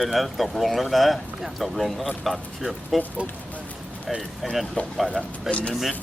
เป็นแล้วตกลงแล้วนะจ้ะตกลงก็ตัดเชือกปุ๊บปุ๊บไอ้ไอ้นั่นตกไปแล้วเป็นนิมิต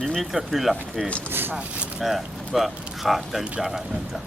นิมิตก็คือหลักเกณฑ์ค่ะนะว่าขาดใจจากอันนั้นจาก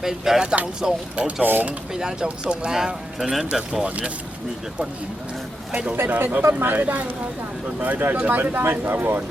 เป็นเป็นอาจารย์ทรงเขาสงฆ์เป็นอาจารย์ทรงแล้วฉะนั้นแต่ก่อนเนี่ยมีแต่ก้อนหินทั้งนั้นเป็นตรงเป็นตาเป็นพระต้นไม้วิก็ยได้นะคะอาจารย์ต้นไม้ได้ต้แต่นไม้มันก็ได้ไม่ถาวร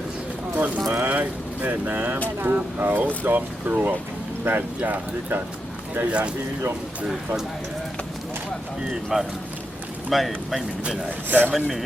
ต้นไม้แม่น้แม่ำน้ำภูเขาจอมปลวกแปดอย่างด้วยกันแต่อย่างที่นิยมคือต้น ที่มันไม่ไม่หนีไปไหน แต่มันหนี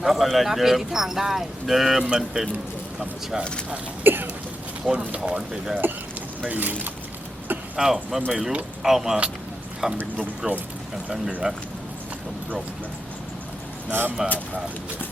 แล้วอะไรน้ำเดิเปลี่ยมนทิศทางได้เดิมมันเป็นธรรมชาติ คนถอนไปได้ ไม่รู้ เอ้ามันไม่รู้ เอามาทำเป็นกลมกลมๆทางเหนือกลมกลมๆนะ น้ำมาพาไปเลย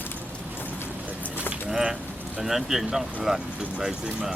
อย่างนี้นะฮะดังนั้นจึงต้องหลั่นขึ้นไปที่มา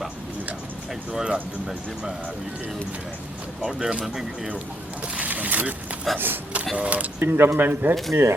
ปรับทีหลังไอ้ตัวหลั่นขึ้นไปที่มามีเอวมีอะไรเพราะเดิมมันไม่มีเอว มันลึกตัดจริงกำแพงเพชรเนี่ย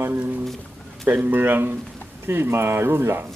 มันเป็นเมืองที่มารุ่นหลัง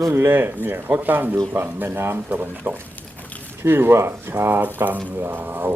รุ่นแรกเนี่ยเขาตั้งอยู่ฝั่งแม่น้ำตะวันตก ชื่อว่าชากังลาว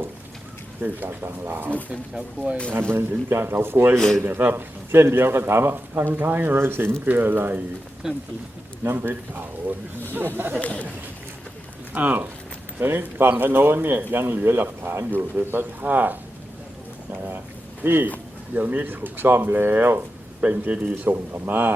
ชื่อชากังลาวเป็นชาวกล้วยอ่าเป็นถึงจะเขากล้วยเลยนะครับ เช่นเดียวก็ถามว่าพันท้ายรอยสิงห์คืออะไรน้ำผีน้ำพริกเผาอ้าวทีนี้ฝั่งถนนเนี่ยยังเหลือหลักฐานอยู่คือพระธาตุ นะฮะที่เดี๋ยวนี้ถูกซ่อมแล้วเป็นเจดีย์ทรงพม่า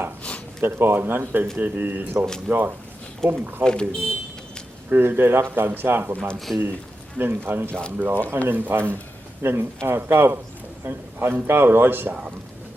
แต่ก่อนนั้นเป็นเจดีย์ทรงยอดพุ่มเข้าบิน คือได้รับการสร้างประมาณปี1,300อ่า1,000 1 9 1,903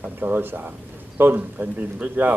1,903ต้นแผ่นดินพระเจ้า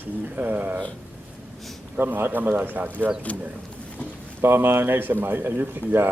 ชีเอ่อพระมหาธรรมราชาธิราชที่หนึ่งต่อมาในสมัยอยุธยา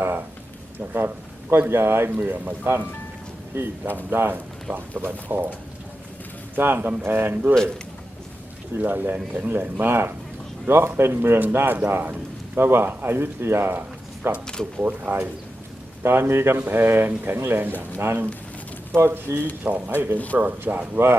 นะครับ ก็ย้ายเมืองมาตั้ง ที่ทางด้านฝั่งตะวันออก สร้างกำแพงด้วยศิลาแรงแข็งแรงมาก เพราะเป็นเมืองหน้าด่านระหว่างอายุทยากับสุโขทัย การมีกำแพงแข็งแรงอย่างนั้น ก็ชี้ส่องให้เห็นประวัติศาสตร์ว่า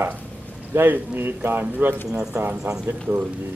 ได้มีการวิวัฒนาการทางเทคโนโลยี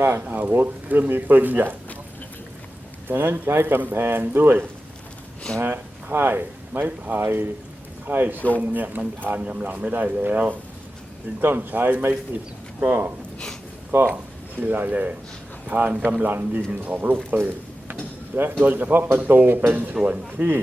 ด้านอาวุธคือมีปืนใหญ่ฉะนั้นใช้กำแพงด้วยนะฮะค่ายไม้ไผ่ ค่ายทรงเนี่ยมันทานกำลังไม่ได้แล้ว ถึงต้องใช้ไม้อิฐก็ก็ศิลาแรงทานกำลังยิงของลูกปืนและโดยเฉพาะประตูเป็นส่วนที่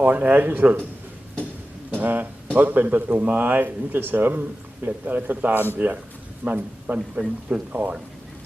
อ่อนแอที่สุดนะฮะเขาะเป็นประตูไม้ถึงจะเสริมเหล็กอะไรก็ตามเพียมันมันเป็นจุดอ่อน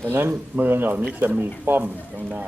ดังนั้นเมืองเหล่านี้จะมีป้อมข้างหน้า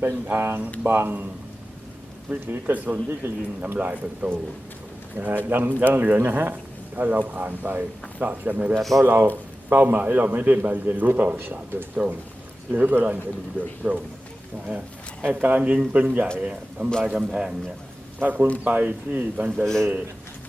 เป็นทางบัง วิถีกระสุนที่จะยิงทำลายประตูนะฮะยังยังเหลือนะฮะถ้าเราผ่านไปาจจะไม่แวะเพราะเราเป้าหมายเราไม่ได้ไปเรียนรู้ประวัติศาสตร์โดยตรง หรือโบราณคดีโดยตรงนะฮะไอการยิงปืนใหญ่ทำลายกำแพงเนี่ยถ้าคุณไปที่บันเดเล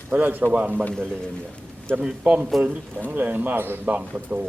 พระราชวังบันเดเลเนี่ยจะมีป้อมปืนที่แข็งแรงมากเลยบังประตู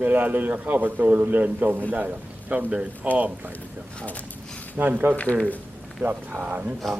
เวลาเราจะเข้าประตูเราเดินตรงไม่ได้หรอกต้องเดินอ้อมไปถึงจะเข้า นั่นก็คือ หลักฐานทาง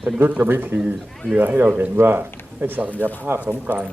เป็นยุทธวิธีเหลือให้เราเห็นว่าไอ้ศักยภาพของการ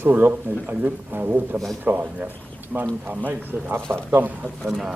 สู้รบในอายุอาวุธสมัยก่อนเนี่ยมันทำให้สถาปัตย์ต้องพัฒนา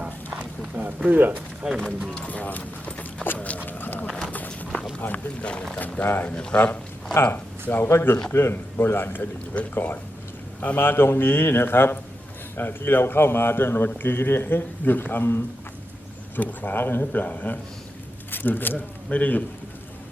เพื่อให้มันมีความสัมพันธ์ขึ้นกันและกันได้นะครับอ้าวเราก็หยุดเรื่องโบราณคดีไว้ก่อนอามาตรงนี้นะครับที่เราเข้ามาเรื่องเมื่อกี้เนี่ยหยุดทำสุขากันหรือเปล่าฮะ หยุดแล้วไม่ได้หยุด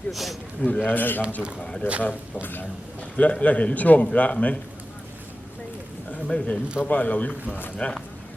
อยู่ในหยุดแล้วนะทำสุขาเดี๋ยวครับตรงนั้น และและเห็นช่วงพระไหมไม่เห็นเพราะว่าเรายึดมานะ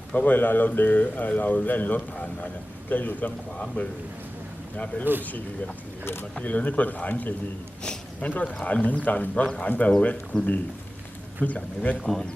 เพราะเวลาเราเดินเอ่อเราเล่นรถผ่านมาเนี่ยจะอยู่ทางขวามือนะเป็นรูปสี่เหลี่ยมสี่เหลี่ยมบางทีเรานี่ก็ฐานเจดีย์มันก็ฐานเหมือนกันเพราะฐานแปลว่าเวทกูดีรู้จักไหมเวทกูดี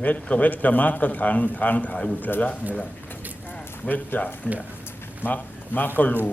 เวทกับเวทจะมักก็ทางทางถ่ายอุจจาระนี่แหละเวทจะเนี่ยมัก มักก็รู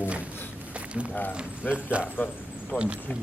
ทิศทางเวทจะก็ต้นขี้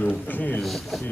รูขี้รูขี้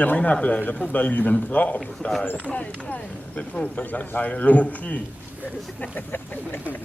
ยังไม่น่าแปลแล้วพูดบาลีมันเพราะตายใช่ใช่ไปพูดภาษาไทยรูขี้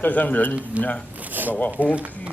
ก็ทางเหนือจริงๆนะบอกว่าฮูขี้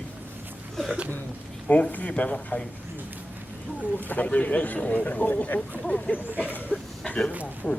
ฮูขี้แปลว่าใครขี้จะไปเอชโอเดี๋ยวมาพูด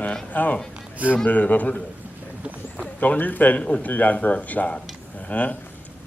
อ่าเอ้าลืมไปเลยพระพูดเลย ตรงนี้เป็นอุทยานประวัติศาสตร์นะฮะ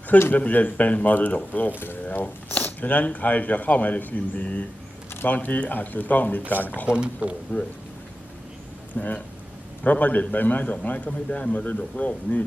ขึ้นทะเบียนเป็นมรดกโลกแล้ว ฉะนั้นใครจะเข้ามาในทีมนี้บางทีอาจจะต้องมีการค้นตัวด้วยนะฮะเพราะประเด็ดใบไม้ดอกไม้ก็ไม่ได้มรดกโลกนี่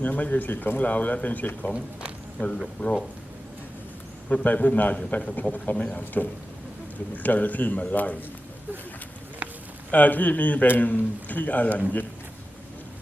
นี่ไม่ใช่สิทธิ์ของเราและเป็นสิทธิ์ของมรดกโลกพูดไปพูดมาเดี๋ยวไปกระทบเขาไม่เอาจบหรือมีเจ้าหน้าที่มาไล่ที่นี่เป็นที่อารัญยิก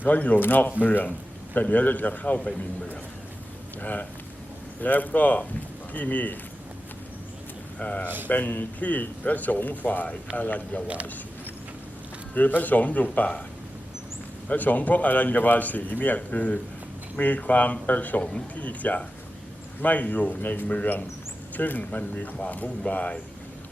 เพราะอยู่นอกเมือง แต่เดี๋ยวเราจะเข้าไปในเมืองนะฮะแล้วก็ที่นี่เป็นที่พระสงฆ์ฝ่ายอารัญญวาสีคือพระสงฆ์อยู่ป่า พระสงฆ์พวกอารัญญวาสีเนี่ยคือมีความประสงค์ที่จะไม่อยู่ในเมือง ซึ่งมันมีความวุ่นวาย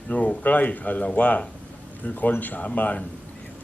อยู่ใกล้คารวะคือคนสามัญ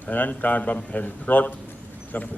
ฉะนั้นการบำเพ็ญพรต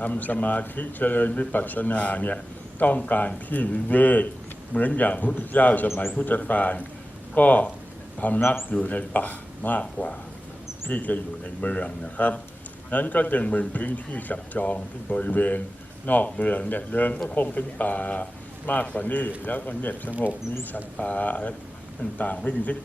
ทำสมาธิเจริญวิปัสสนาเนี่ยต้องการที่วิเวกเหมือนอย่างพุทธเจ้าสมัยพุทธกาลก็พำนักอยู่ในป่ามากกว่า ที่จะอยู่ในเมืองนะครับ นั้นก็จึงมึงพื้นที่จับจองที่บริเวณนอกเมืองเนี่ยเดิมก็คงเป็นป่ามากกว่านี้แล้วก็เงียบสงบมีสัตว์ป่าอะไรต่างๆวิ่งที่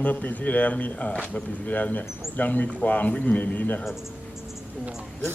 เมื่อปีที่แล้วนี่อ่าเมื่อปีที่แล้วเนี่ยยังมีกวางวิ่งในนี้นะครับ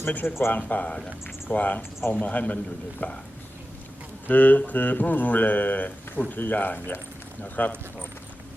ไม่ใช่กวางป่านะกวางเอามาให้มันอยู่ในป่า คือคือผู้ดูแลอุทยานเนี่ยนะครับ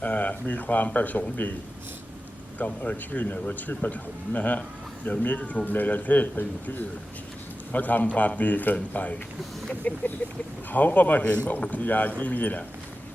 เอ่อมีความประสงค์ดีต้องเอ่ยชื่อหน่อยว่าชื่อปฐมนะฮะ เดี๋ยวนี้ก็ถูกในประเทศไปอยู่ที่อื่นเขาทำความดีเกินไป เขาก็มาเห็นว่าอุทยานที่นี่เนี่ย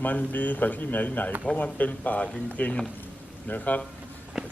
มันดีกว่าที่ไหนๆเพราะมันเป็นป่าจริง ๆ นะครับ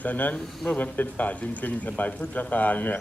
ฉะนั้นเมื่อมันเป็นป่าจริงๆสมัยพุทธกาลเนี่ย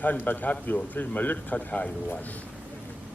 ท่านประทับอยู่ที่มฤคทายวัน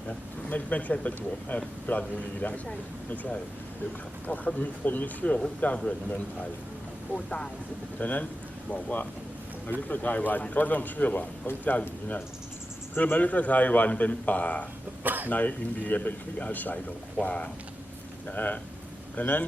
นะไม่ไม่ใช่ประจวบเอ่อปราณบุรีนะไม่ใช่ไม่ใช่หรือเพราะเขามีคนที่เชื่อพระเจ้าเกิดในเมืองไทยผู้ตายฉะนั้นบอกว่ามฤคทายวันก็ต้องเชื่อว่าพระเจ้าอยู่ที่นั่นคือมฤคทายวันเป็นป่าในอินเดียเป็นที่อาศัยของกวางนะฮะฉะนั้น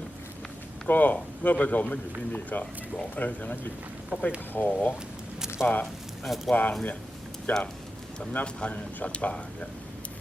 ก็เมื่อผสมมาอยู่ที่นี่ก็บอกเออฉะนั้นอีกก็ไปขอป่ากวางเนี่ยจากสำนักพันธุ์สัตว์ป่าเนี่ย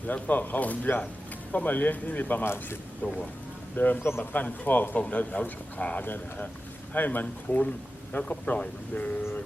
แล้วก็เขาอนุญาตก็มาเลี้ยงที่นี่ประมาณสิบตัว เดิมก็มากั้นข้อกตรงแถวๆสาขาเนี่ยนะฮะให้มันคุ้นแล้วก็ปล่อยมันเดิน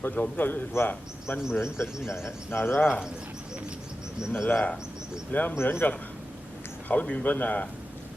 ผสมก็รู้สึกว่ามันเหมือนกับที่ไหนนาร่าเหมือนนาร่าแล้วเหมือนกับเขาดินวนา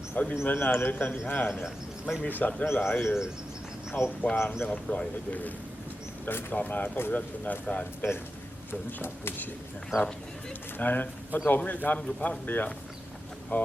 เขาดินวนาในกาลที่ห้าเนี่ย ไม่มีสัตว์ทั้งหลายเลย เอากวางเนี่ยมาปล่อยให้เดินจนต่อมาก็วิวัฒนาการเป็นสวนสัตว์ดุสิตนะครับนะผสมนี่ทำอยู่ภาคเดียวพอ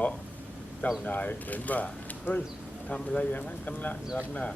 เจ้านายเห็นว่า เฮ้ยทำอะไรอย่างนั้นทำหน้ารับหน้า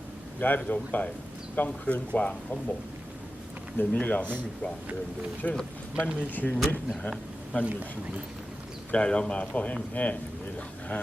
ย้ายผสมไป ต้องคืนกวางเขาหมดเดี๋ยวนี้เราไม่มีกวางเดินเลยซึ่งมันมีชีวิตนะฮะ มันมีชีวิต ใจเรามาก็แห้งๆอย่างนี้แหละนะฮะอ่า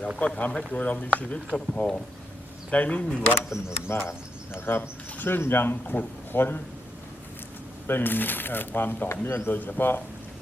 เราก็ทำให้ตัวเรามีชีวิตก็พอในนี้มีวัดจำนวนมากนะครับ ซึ่งยังขุดค้นเป็นความต่อเนื่องโดยเฉพาะ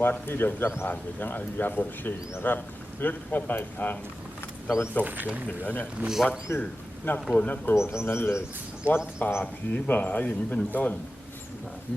วัดที่เดี๋ยวจะผ่านไปทางอริยบทสี่นะครับลึกเข้าไปทางตะวันตกเฉียงเหนือเนี่ยมีวัดชื่อน่ากลัวน่ากลัวทั้งนั้นเลย วัดป่าผีหมาอย่างนี้เป็นต้น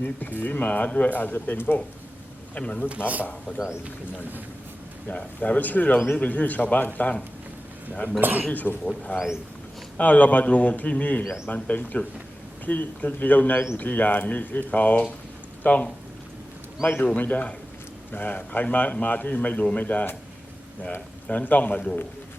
มีผีหมาด้วยอาจจะเป็นพวกไอ้มนุษย์หมาป่าก็ได้ที่นั่นแต่ว่าชื่อเหล่านี้เป็นชื่อชาวบ้านตั้ง นะเหมือนที่สุโขทัยอ้าเรามาดูที่นี่เนี่ยมันเป็นจุดที่จุดเดียวในอุทยานนี้ที่เขาต้องไม่ดูไม่ได้นะใครมามาที่ไม่ดูไม่ได้นะฉะนั้นต้องมาดู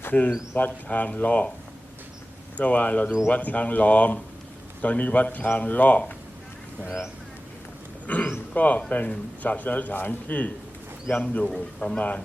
คือวัดช้างรอบเมื่อวานเราดูวัดช้างล้อม ตอนนี้วัดช้างรอบนะฮะก็เป็นศาสนสถานที่ยังอยู่ประมาณ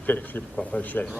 70กว่าเปอร์เซ็นต์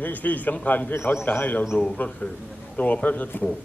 นี่ที่สำคัญที่เขาจะให้เราดูก็คือ ตัวพระสถูป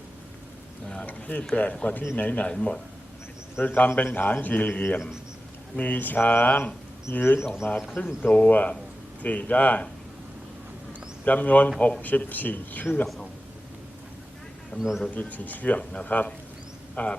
ที่แปลกกว่าที่ไหนๆหมดคือทำเป็นฐานสี่เหลี่ยม มีช้างยืนออกมาครึ่งตัวสี่ด้านจำนวน 64 เชือกจำนวน 64 เชือกนะครับ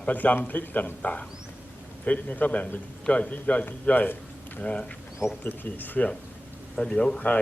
ประจำทิศต่างๆทิศนี้ก็แบ่งเป็นทิศย่อยทิศย่อยทิศย่อยนะฮะ64 เชือก ก็เดี๋ยวใคร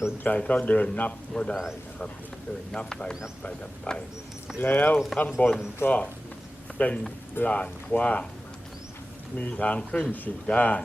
สนใจก็เดินนับก็ได้นะครับ เดินนับไปนับไปนับไป แล้วข้างบนก็เป็นลานกว้างมีทางขึ้นสี่ด้าน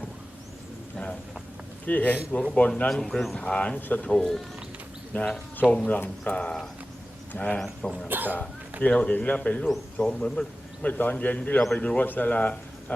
นะที่เห็นตัวข้างบนนั้นคือฐานสถูปนะทรงลังกานะทรงลังกาที่เราเห็นแล้วเป็นรูปทรงเหมือนเมื่อเมื่อตอนเย็นที่เราไปดูวัดศาลา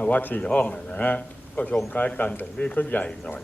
วัดสี่ห้องนะนะฮะก็ทรงคล้ายกันแต่นี่ก็ใหญ่หน่อย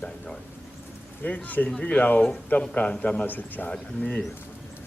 ใหญ่หน่อย นี่สิ่งที่เราต้องการจะมาศึกษาที่นี่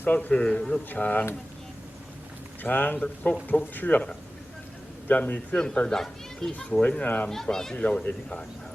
ก็คือลูกช้าง ช้างทุกทุกเชือก จะมีเครื่องประดับที่สวยงามกว่าที่เราเห็นผ่านมา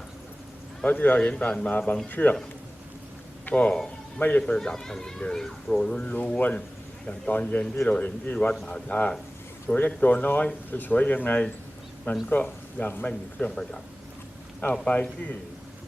เพราะที่เราเห็นผ่านมาบางเชือก ก็ไม่ได้ประดับอะไรเลยตัวล้วนๆอย่างตอนเย็นที่เราเห็นที่วัดมหาธาตุสวยเล็กตัวน้อยจะสวยยังไง มันก็ยังไม่มีเครื่องประดับเอาไปที่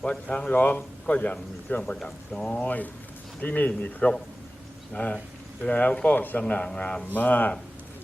วัดช้างล้อมก็ยังมีเครื่องประดับน้อย ที่นี่มีครบนะแล้วก็สง่างามมาก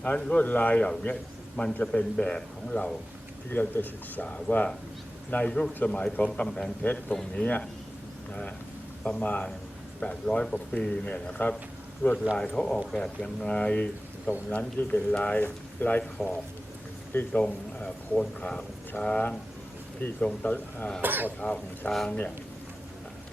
อันลวดลายเหล่านี้มันจะเป็นแบบของเราที่เราจะศึกษาว่าในยุคสมัยของกำแพงเพชรตรงนี้นะประมาณ 800 กว่าปีเนี่ยนะครับลวดลายเขาออกแบบยังไง ตรงนั้นที่เป็นลายลายขอบที่ตรงโคนขาของช้าง ที่ตรงตะอ่าข้อเท้าของช้างเนี่ย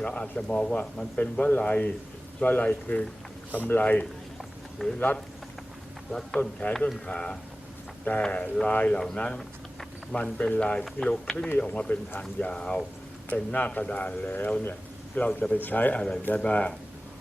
เราอาจจะมองว่ามันเป็นวลัยวลัยคือกำไร หรือรัดรัดต้นแขนต้นขา แต่ลายเหล่านั้นมันเป็นลายที่เราคลี่ออกมาเป็นทางยาว เป็นหน้ากระดานแล้วเนี่ยเราจะไปใช้อะไรได้บ้าง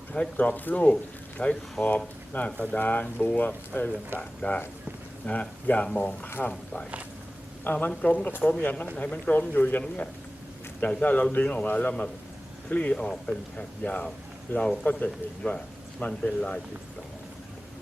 ใช้กรอบรูป ใช้ขอบหน้ากระดานบัวอะไรต่างๆได้นะอย่ามองข้ามไป อ่ามันกลมก็กลมอย่างนั้นให้มันกลมอยู่อย่างเนี้ยแต่ถ้าเราดึงออกมาแล้วมาคลี่ออกเป็นแถบยาว เราก็จะเห็นว่ามันเป็นลายที่สอง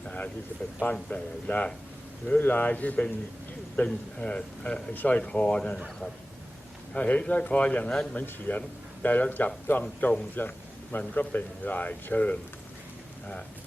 นะที่จะไปปั้นแปลได้ หรือลายที่เป็นเป็นเอ่อเอ่อสร้อยคอนั่นนะครับ ถ้าเห็นสร้อยคออย่างนั้นมันเฉียง แต่เราจับต้องตรงจะมันก็เป็นลายเชิง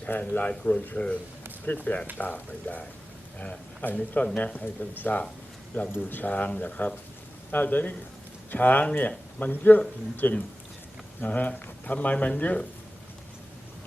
แทนลายกรวยเชิงที่แปลกตาไปได้ อันนี้ก็แนะให้ท่านทราบ เราดูช้างนะครับอาแต่นี้ช้างเนี่ยมันเยอะจริงๆนะฮะทำไมมันเยอะ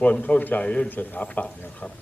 คนเข้าใจเรื่องสถาปัตย์นะครับ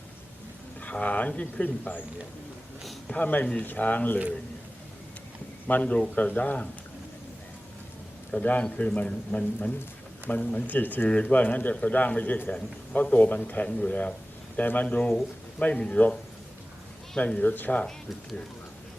ฐานที่ขึ้นไปเนี่ย ถ้าไม่มีช้างเลยเนี่ยมันดูกระด้าง กระด้างคือมันมันมันมันมันจืดว่างั้นแต่กระด้างไม่ใช่แข็งเพราะตัวมันแข็งอยู่แล้ว แต่มันดูไม่มีรสไม่มีรสชาติจืด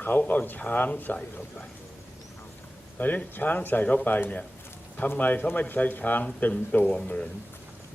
เขาก็เอาช้างใส่เข้าไปแตอนนี้ช้างใส่เข้าไปเนี่ยทำไมเขาไม่ใช้ช้างเต็มตัวเหมือน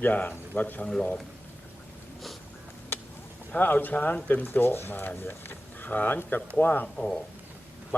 อย่างวัดช้างล้อม ถ้าเอาช้างเต็มตัวออกมาเนี่ยฐานจะกว้างออกไป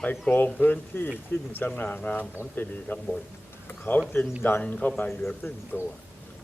ไปโกงพื้นที่ที่สง่างามของเจดีย์ข้างบนเขาจึงดันเข้าไปเหลือครึ่งตัว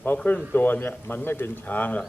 พอครึ่งตัวเนี่ยมันไม่เป็นช้างละ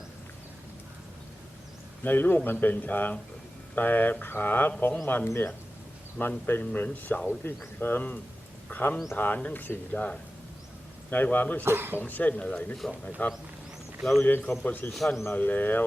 ในรูปมันเป็นช้าง แต่ขาของมันเนี่ย มันเป็นเหมือนเสาที่ค้ำค้ำฐานทั้งสี่ได้ ในความรู้สึกของเส้นอะไรนึกออกไหมครับ เราเรียน composition มาแล้ว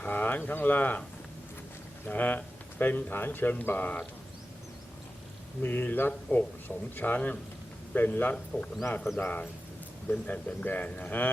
ฐานข้างล่างนะฮะเป็นฐานเชิงบาท มีรัดอกสองชั้น เป็นรัดอกหน้ากระดานเป็นแผ่นแดงๆนะฮะ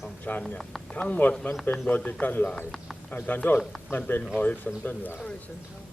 สองชั้นเนี่ย ทั้งหมดมันเป็น vertical line อาจารย์โทษมันเป็น horizontal line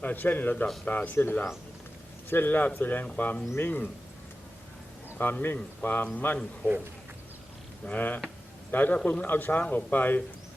อ่าเส้นระดับตาเส้นลาบเส้นลาบแสดงความนิ่ง ความนิ่งความมั่นคงนะฮะแต่ถ้าคุณเอาช้างออกไป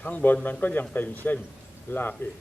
ข้งบนมันก็ยังเป็นเส้นลาบอีก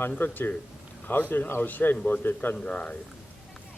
มันก็จืด เขาจึงเอาเส้นโบเกกันราย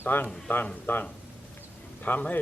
ตั้งตั้งตั้งทำให้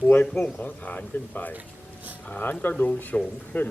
ปวยพุ่งของฐานขึ้นไป ฐานก็ดูสูงขึ้น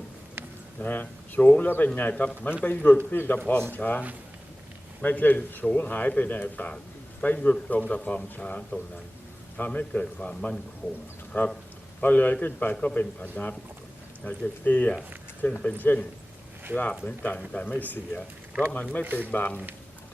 นะฮะสูงแล้วเป็นไงครับ มันไปหยุดที่ตะพองช้าง ไม่ใช่สูงหายไปในอากาศไปหยุดตรงตะพองช้างตรงนั้นทำให้เกิดความมั่นคงครับพอเลยขึ้นไปก็เป็นพนักนะจะเตี้ยซึ่งเป็นเช่นลาบเหมือนกันแต่ไม่เสีย เพราะมันไม่ไปบัง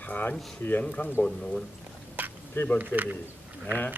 ฐานเฉียงข้างบนนู้นที่บนเจดีย์นะฮะ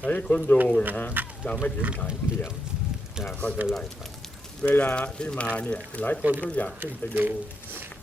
ไอ้คุณดูนะฮะเราไม่ถึงฐานเฉียงนะก็จะไล่ไป เวลาที่มาเนี่ยหลายคนก็อยากขึ้นไปดู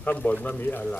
ข้างบนว่ามีอะไร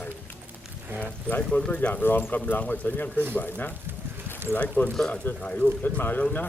นะหลายคนก็อยากลองกำลังว่าฉันยังขึ้นไหวนะ หลายคนก็อาจจะถ่ายรูปฉันมาแล้วนะ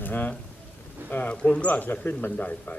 นะฮะคุณก็อาจจะขึ้นบันไดไป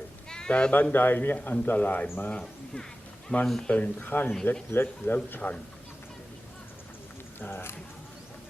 แต่บันไดเนี่ยอันตรายมาก มันเป็นขั้นเล็กๆแล้วชัน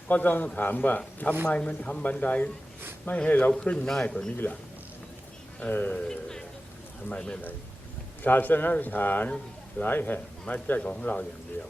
ก็ต้องถามว่าทำไมมันทำบันได ไม่ให้เราขึ้นง่ายกว่านี้ล่ะ เออำไมไม่ได้ศาสนสถานหลายแห่งไม่ใช่ของเราอย่างเดียว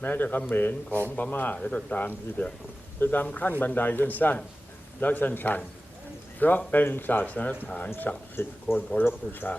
แม้จะเขมรของพม่าแล้วก็ตามที่เดียวจะทำขั้นบันไดสั้นๆแล้วชันๆเพราะเป็นศาสนสถานศักดิ์สิทธิ์ควรเคารพบูชา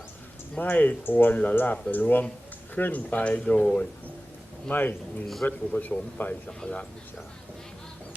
ไม่ควรละลาบละล้วงขึ้นไปโดย ไม่มีวัตถุประสงค์ไปสักการะบูชา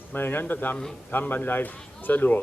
ไม่งั้นถ้าทำทำบันไดสะดวก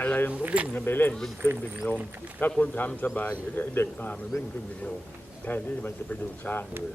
อะไรมันก็วิ่งกันไปเล่นวิ่งขึ้นวิ่งลง ถ้าคุณทำสบายเดี๋ยวไอ้เด็กมามันวิ่งขึ้นวิ่งลงแทนที่มันจะไปดูช้างอยู่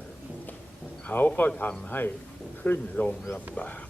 เขาก็ทำให้ขึ้นลงลำบาก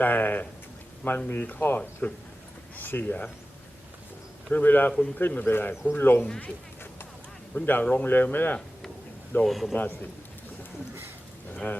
แต่มันมีข้อจุดเสีย คือเวลาคุณขึ้นไม่เป็นไร คุณลงสิคุณอยากลงเร็วไหมล่ะโดดลงมาสินะฮะ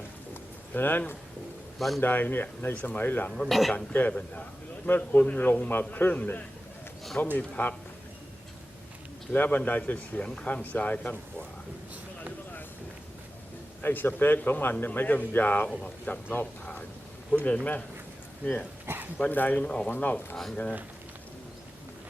ฉะนั้นบันไดเนี่ยในสมัยหลังก็มีการแก้ปัญหา เมื่อคุณลงมาครึ่งหนึ่งเขามีพัก แล้วบันไดจะเฉียงข้างซ้ายข้างขวา ไอ้สเปซของมันเนี่ยไม่ต้องยาวออกมาจากนอกฐาน คุณเห็นไหมเนี่ยบันไดมันออกมานอกฐานใช่ไหม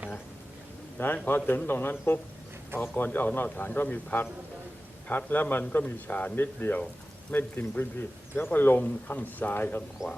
นะนั้นพอถึงตรงนั้นปุ๊บออกก่อนจะออกนอกฐานก็มีพัก พักแล้วมันก็มีฉานนิดเดียว ไม่กินพื้นที่แล้วก็ลงข้างซ้ายข้างขวา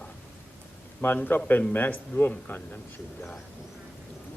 มันก็เป็นแมสร่วมกันทั้งสี่ด้า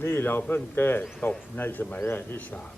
นี่เราเพิ่งแก้ตกในสมัยรัชกาลที่สาม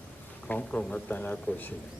ของกรุงรัตนโกสินทร์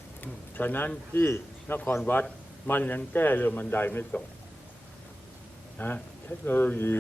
ฉะนั้นที่นครวัดมันยังแก้เรื่องบันไดไม่จบนะเทคโนโลยี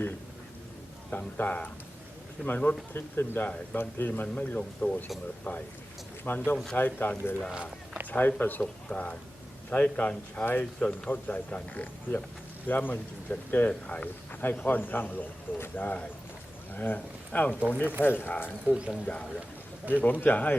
ต่างๆ ที่มนุษย์คิดขึ้นได้ บางทีมันไม่ลงตัวเสมอไป มันต้องใช้การเวลาใช้ประสบการณ์ ใช้การใช้จนเข้าใจการเปรียบเทียบ แล้วมันจึงจะแก้ไขให้ค่อนข้างลงตัวได้นะฮะอ้าวตรงนี้แค่ฐานพูดตั้งยาวแล้วนี่ผมจะให้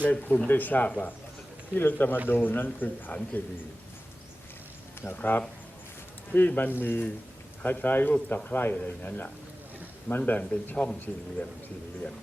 เลขคุณได้ทราบว่า ที่เราจะมาดูนั้นคือฐานเจดีย์นะครับ ที่มันมีคล้ายๆรูปตะไคร่อะไรนั้นอะ มันแบ่งเป็นช่องสี่เหลี่ยมสี่เหลี่ยม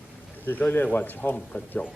ที่เขาเรียกว่าช่องกระจก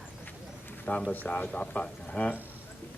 ตามภาษาสถาปัตย์นะฮะ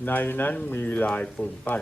ในนั้นมีลายปูนปั้น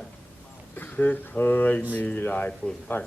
คือเคยมีลายปูนปั้น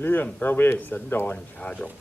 เรื่องพระเวสสันดรชาดก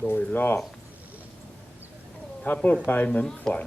โดยรอบ ถ้าพูดไปเหมือนฝัน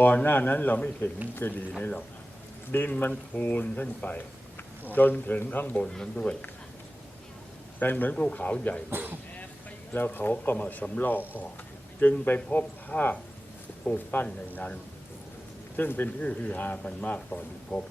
ก่อนหน้านั้นเราไม่เห็นเจดีย์นี้หรอก ดินมันพูนขึ้นไป จนถึงข้างบนนั้นด้วยเป็นเหมือนภูเขาใหญ่เลยแล้วเขาก็มาสำลอกออก จึงไปพบภาพปูนปั้นในนั้น ซึ่งเป็นที่ฮือฮากันมากตอนที่พบ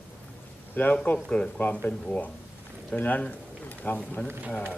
แล้วก็เกิดความเป็นห่วงฉะนั้นทาง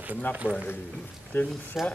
สำนักโบราณคดีจึงแชะ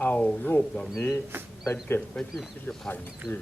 เอารูปเหล่านี้ไปเก็บไว้ที่พิพิธภัณฑ์ที่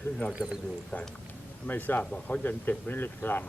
ที่เราจะไปดูกัน ไม่ทราบว่าเขายังเก็บไว้ในคลัง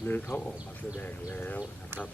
หรือเขาออกมาแสดงแล้วนะครับ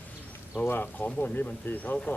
เพราะว่าของพวกนี้บางทีเขาก็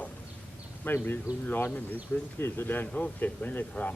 ไม่มีทุนร้อนไม่มีพื้นที่แสดงเขาก็เก็บไว้ในคลัง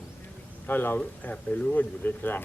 ถ้าเราแอบไปรู้ว่าอยู่ในคลัง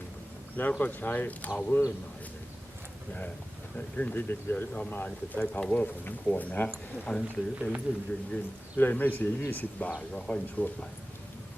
แล้วก็ใช้ power หน่อย นึ่งนะฮะซึ่งที่เด็กเดี๋ยวเรามาจะใช้ power ผมควรนะเอาหนังสือไปยืนยืนยืนเลยไม่เสีย 20 บาทก็ค่อยชั่วไป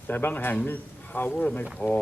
แต่บางแห่งนี่ power ไม่พอ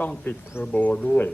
ต้องติดเทอร์โบด้วย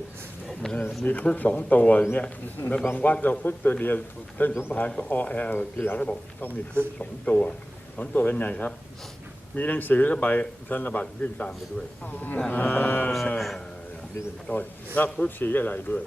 เออมีครุฑสองตัวอย่างเนี่ยแล้วบางวัดเราครุฑตัวเดียวท่านสมภารก็อแอลทีหลังก็บอกต้องมีครุฑสองตัวสองตัวเป็นไงครับ มีหนังสือระบายธนบัตรยื่นตามไปด้วยอ่านี่เป็นต้นแล้วพุสีอะไรด้วย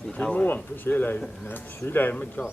สีสีเทาม่วงพุสีอะไรนะสีแดงไม่ชอบ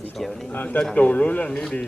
สีเขียวนี่อาจารย์ตู่รู้เรื่องนี้ดี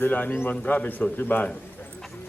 เวลานิมนต์พระไปสวดที่บ้าน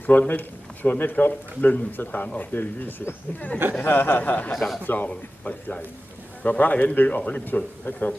สวดไม่สวดไม่ครบดึงสตางค์ออกเจดียี่สิบจากซองปัจจัยพอพระเห็นดึงออกรีบสวดให้ครบ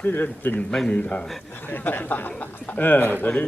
ที่เรื่องจริงไม่มีทางเออแต่นี้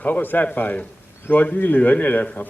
เขาก็แทรกไปส่วนที่เหลือเนี่ยแหละครับ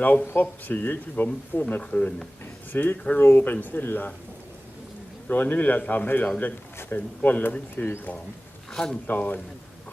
เราพบสีที่ผมพูดเมื่อคืนเนี่ย สีครูเป็นเส้นลายตัวนี้แหละทำให้เราได้เป็นกลวิธีของขั้นตอน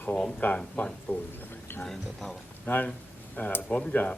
ของการปั้นปูนสีเทานั้นเอ่อผมอยาก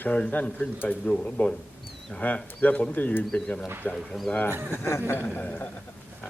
เชิญท่านขึ้นไปอยู่ข้างบนนะฮะแล้วผมจะยืนเป็นกำลังใจข้างล่างเอ่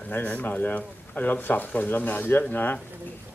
อไหนๆมาแล้วเราสับสนละมาเยอะนะ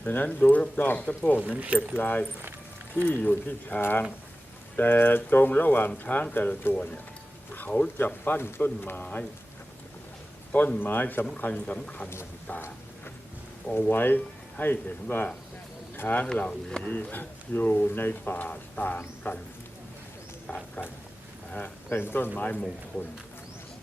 ดังนั้นดูรอบๆถ้าพวกนั้นเก็บลายที่อยู่ที่ช้าง แต่ตรงระหว่างช้างแต่ละตัวเนี่ย เขาจะปั้นต้นไม้ ต้นไม้สำคัญสำคัญต่างๆเอาไว้ให้เห็นว่าช้างเหล่านี้อยู่ในป่าต่างกันต่างกันนะฮะเป็นต้นไม้มงคล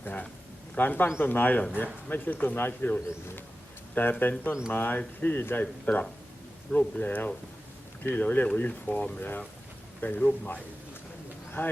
นะการปั้นต้นไม้เหล่านี้ไม่ใช่ต้นไม้ที่เราเห็นนี้แต่เป็นต้นไม้ที่ได้ปรับรูปแล้ว ที่เราเรียกว่ารีฟอร์มแล้ว เป็นรูปใหม่ ให้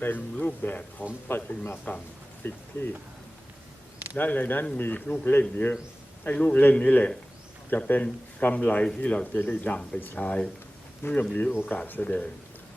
เป็นรูปแบบของประติมากรรมติดที่และในนั้นมีลูกเล่นเยอะไอ้ลูกเล่นนี้แหละ จะเป็นกำไรที่เราจะได้นำไปใช้ เมื่อมีโอกาสแสดง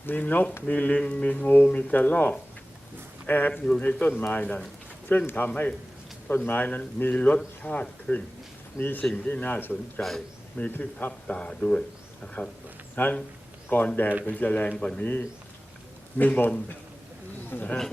มีนกมีลิง มีงูมีกระรอก แอบอยู่ในต้นไม้นั้น ซึ่งทำให้ต้นไม้นั้นมีรสชาติขึ้น มีสิ่งที่น่าสนใจ มีที่พับตาด้วยนะครับนั้นก่อนแดดมันจะแรงกว่านี้ มีมน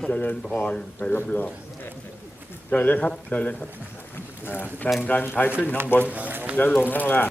เจริญพรไปรอบๆเจอเลยครับเจอเลยครับแต่งกันใครขึ้นข้างบน แล้วลงข้างล่าง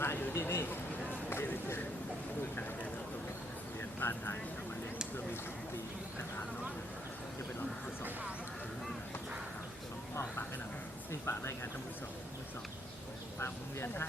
มาอยู่ที่นี่ลูกชายแกก็ต้องเรียนบ้านไทยเอามาเรียนเพื่อมีสองปีแต่ทางน้องจะไปลองทดสอบสองพ่อฝากให้หน่อยนี่ฝากได้งานทั้งหมดสองหมดสองฝากผมเรียนให้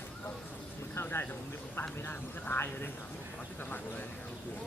มึงเข้าได้แต่มึงมีบ้านไม่ได้มึงก็ตายเลยขอที่สมัครเลย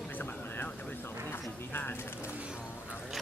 ไม่สมัครแล้วจะไปสองที่ สี่ที่ห้า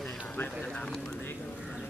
เนี่ยไม่ไปถามคนเล็กคนเล็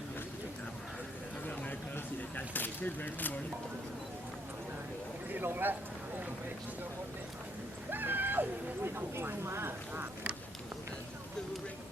ก